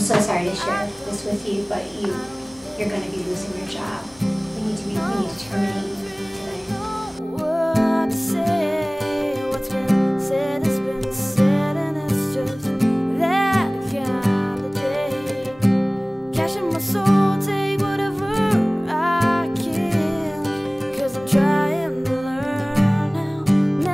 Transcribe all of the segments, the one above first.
so sorry to share this with you, but you, you're going to be losing your job. We need to be, we need to terminate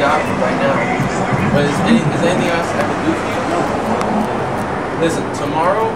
got right now. But is any is anything else I can do for you? Listen, tomorrow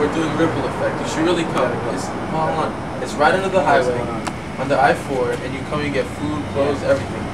we're doing ripple effect. You should really come. It's, hold on. It's right under the highway, under I-4, and you come and get food, clothes, everything.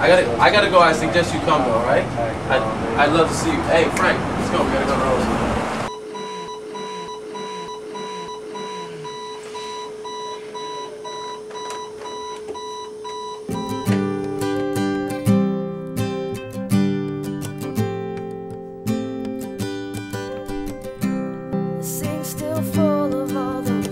I gotta, I gotta go. I suggest you come though, right? I, I'd love to see you. Hey, Frank, let's go. We gotta go.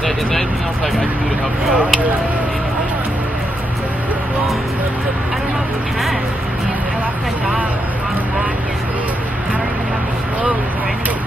Is there, is there anything else like I can do to help you out? Well, I don't know if we can. I mean, I lost my job a while back, and I don't even have the clothes or anything.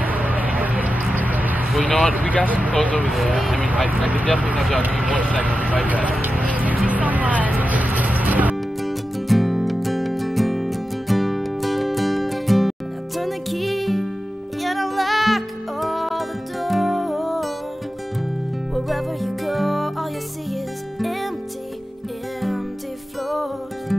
Well, you know what? We got some clothes over there. I mean, I, I could definitely help you out. Give me one second. I'll be right back. Thank you so much.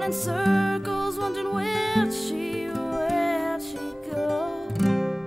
In circles, wondering where'd she, where'd she go?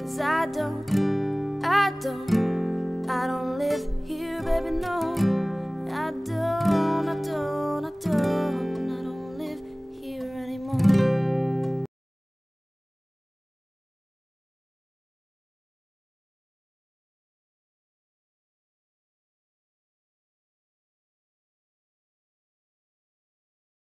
Cause I don't, I don't, I don't live here, baby, no.